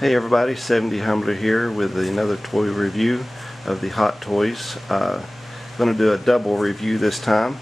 Hey everybody, 70 Humbler here with another toy review of the Hot Toys. Uh, I'm going to do a double review this time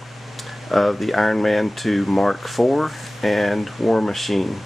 of the Iron Man 2 Mark IV and War Machine.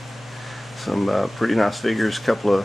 Some uh, pretty nice figures, couple of,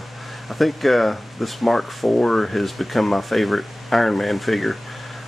I think uh, this Mark IV has become my favorite Iron Man figure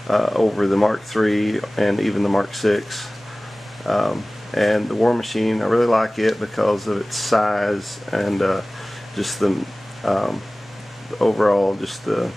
uh, over the Mark III and even the Mark VI. Um, and the War Machine, I really like it because of its size and uh, just the, um, the overall just the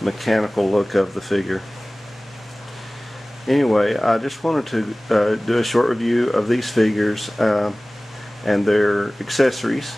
mechanical look of the figure. Anyway, I just wanted to uh, do a short review of these figures uh, and their accessories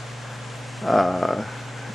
uh,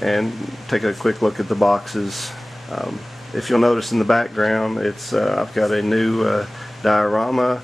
and take a quick look at the boxes. Um, if you'll notice in the background, it's uh, I've got a new uh, diorama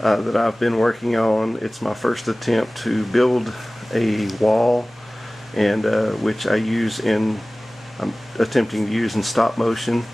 uh, that I've been working on. It's my first attempt to build a wall and uh, which I use in I'm attempting to use in stop motion.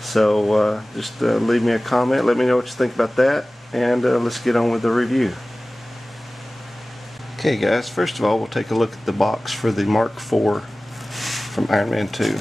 So uh, just uh, leave me a comment let me know what you think about that and uh, let's get on with the review. Okay guys first of all we'll take a look at the box for the Mark IV from Iron Man 2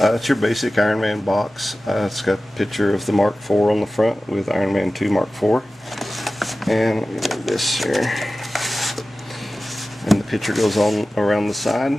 uh, it's your basic Iron Man box. Uh, it's got a picture of the Mark IV on the front with Iron Man 2 Mark IV and this here picture goes on around the side.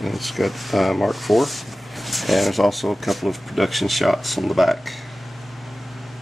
And it's got uh, Mark IV and there's also a couple of production shots on the back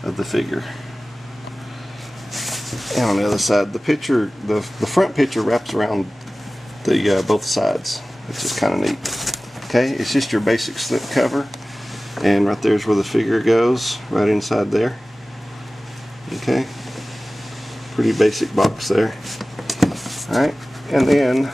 of the figure. And on the other side the picture the, the front picture wraps around the uh, both sides which is kind of neat. Okay it's just your basic slip cover. And right there's where the figure goes right inside there. Okay? Pretty basic box there alright and then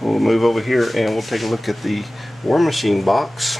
we'll move over here and we'll take a look at the War Machine box.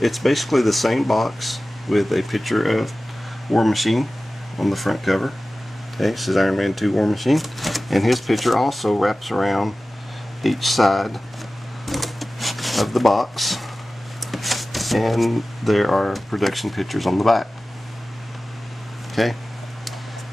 It's basically the same box with a picture of War Machine on the front cover. Okay this is Iron Man 2 War Machine and his picture also wraps around each side of the box and there are production pictures on the back. Okay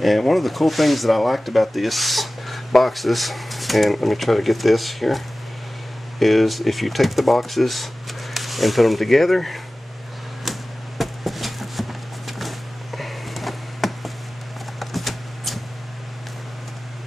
and one of the cool things that I liked about these boxes and let me try to get this here is if you take the boxes and put them together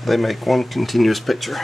they make one continuous picture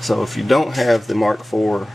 so if you don't have the Mark IV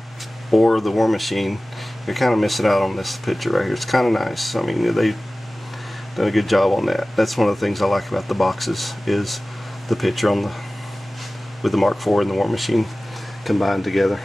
or the War Machine you're kind of missing out on this picture right here. It's kind of nice. I mean, they've done a good job on that. That's one of the things I like about the boxes is the picture on the with the Mark IV and the War Machine combined together.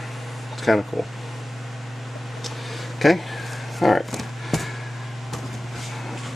It's kind of cool. Okay, all right.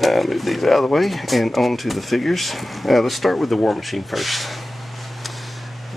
Uh, move these out of the way and on to the figures. Uh, let's start with the War Machine first.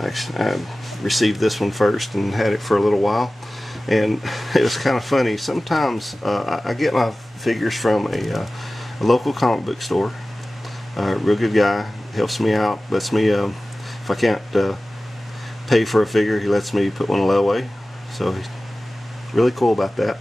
Actually, I received this one first and had it for a little while and it was kind of funny sometimes uh, I, get my figures from a, uh, a local comic book store. Uh, real good guy helps me out lets me um, if I can't uh, pay for a figure he lets me put one away. So he's really cool about that.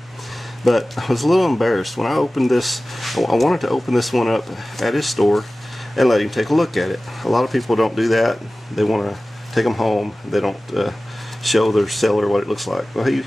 But I was a little embarrassed when I opened this I wanted to open this one up at his store and let him take a look at it. A lot of people don't do that. They want to take them home. They don't uh, show their seller what it looks like. Well he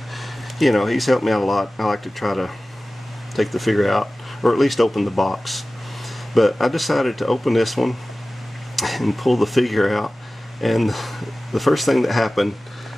you know, he's helped me out a lot. I like to try to take the figure out, or at least open the box. But I decided to open this one and pull the figure out, and the first thing that happened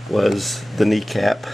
was the kneecap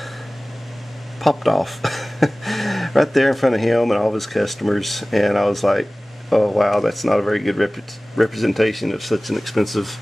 popped off right there in front of him and all of his customers, and I was like, oh wow, that's not a very good rep representation of such an expensive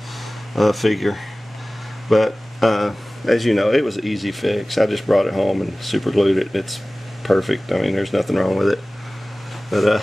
uh, figure. But uh, as you know, it was an easy fix. I just brought it home and super glued it. It's perfect. I mean, there's nothing wrong with it. But uh,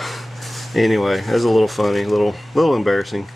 anyway, that's a little funny, a little, little embarrassing.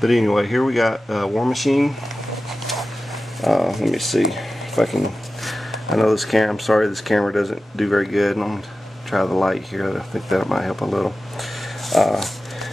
But anyway, here we got uh, War Machine. Uh, let me see if I can. I know this camera. I'm sorry, this camera doesn't do very good. I'm gonna try the light here. I think that might help a little. Uh,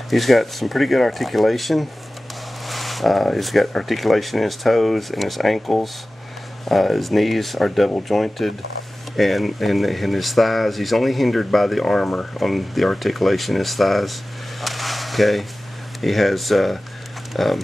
he's got some pretty good articulation. Uh, he's got articulation in his toes and his ankles. Uh, his knees are double jointed and in, in his thighs he's only hindered by the armor on the articulation in his thighs okay he has uh, um,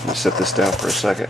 Let me set this down for a second.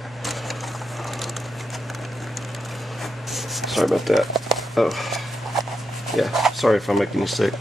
Sorry about that. Oh, yeah. Sorry if I'm making you sick.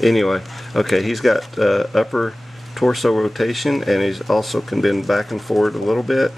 Anyway, okay, he's got uh, upper torso rotation, and he's also can bend back and forward a little bit.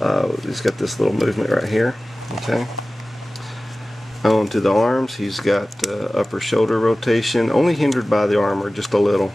Uh, he's got this little movement right here. Okay. On to the arms, he's got uh, upper shoulder rotation, only hindered by the armor just a little.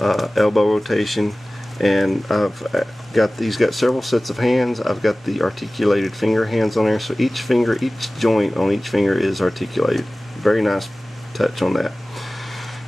Uh, elbow rotation, and I've uh, got he's got several sets of hands. I've got the articulated finger hands on there, so each finger, each joint on each finger is articulated. Very nice touch on that.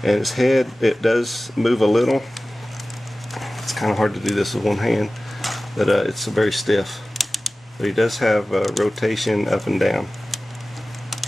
And his head, it does move a little. It's kind of hard to do this with one hand, but uh, it's very stiff. But he does have uh, rotation up and down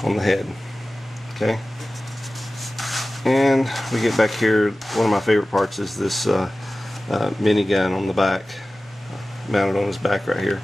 on the head. Okay. And we get back here, one of my favorite parts is this uh, uh, minigun on the back, mounted on his back right here.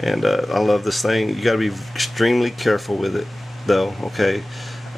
And uh, I love this thing. You got to be extremely careful with it, though. Okay,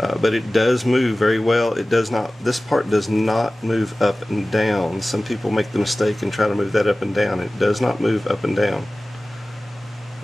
uh, but it does move very well. It does not. This part does not move up and down. Some people make the mistake and try to move that up and down. It does not move up and down.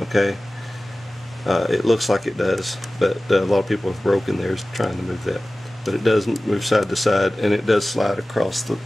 Okay. Uh, it looks like it does, but uh, a lot of people have broken theirs trying to move that. But it does move side to side and it does slide across the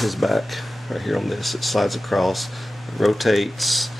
his back right here on this. It slides across rotates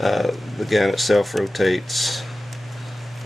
uh, the gun itself rotates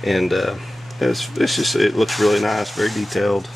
and uh, it's, it's just it looks really nice very detailed.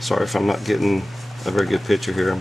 Sorry if I'm not getting a very good picture here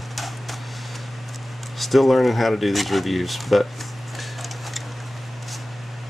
still learning how to do these reviews but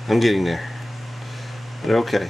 I'm getting there. But okay.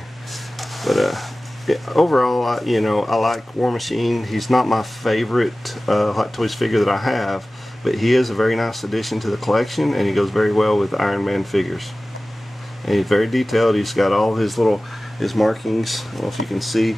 But uh, yeah, overall, I, you know, I like War Machine. He's not my favorite uh, Hot Toys figure that I have, but he is a very nice addition to the collection, and he goes very well with Iron Man figures. And he's very detailed. He's got all his little his markings. I don't know if you can see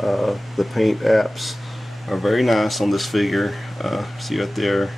uh, the paint apps are very nice on this figure. Uh, see right there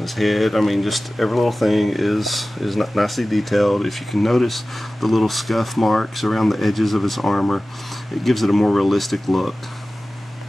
his head. I mean, just every little thing is is nicely detailed. If you can notice the little scuff marks around the edges of his armor, it gives it a more realistic look.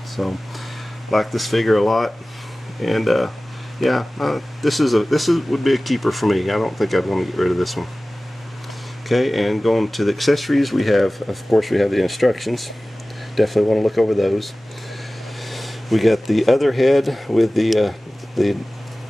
So, like this figure a lot, and uh, yeah, uh, this is a this is would be a keeper for me. I don't think I'd want to get rid of this one. Okay, and going to the accessories, we have, of course, we have the instructions. Definitely want to look over those. We got the other head with the uh, the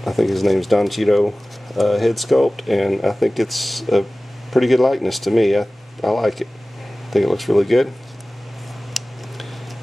I think his name's Don Cheadle uh, head sculpt, and I think it's a pretty good likeness to me. I, I like it. I think it looks really good.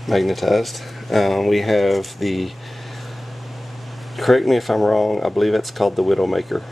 Magnetized. Um, we have the, correct me if I'm wrong, I believe it's called the Widowmaker.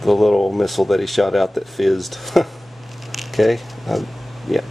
The little missile that he shot out that fizzed. okay, um, yeah.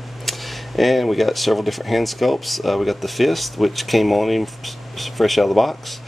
And we got several different hand sculpts. Uh, we got the fist, which came on him fresh out of the box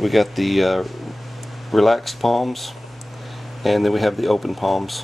we got the uh, relaxed palms and then we have the open palms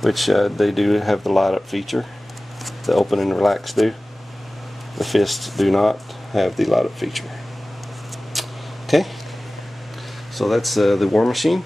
which uh, they do have the light up feature. The open and relaxed do. The fists do not have the light up feature. Okay. So that's uh, the war machine